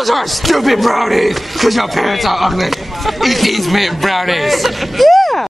Those are stupid brownies, because your parents are ugly. Eat these mint brownies.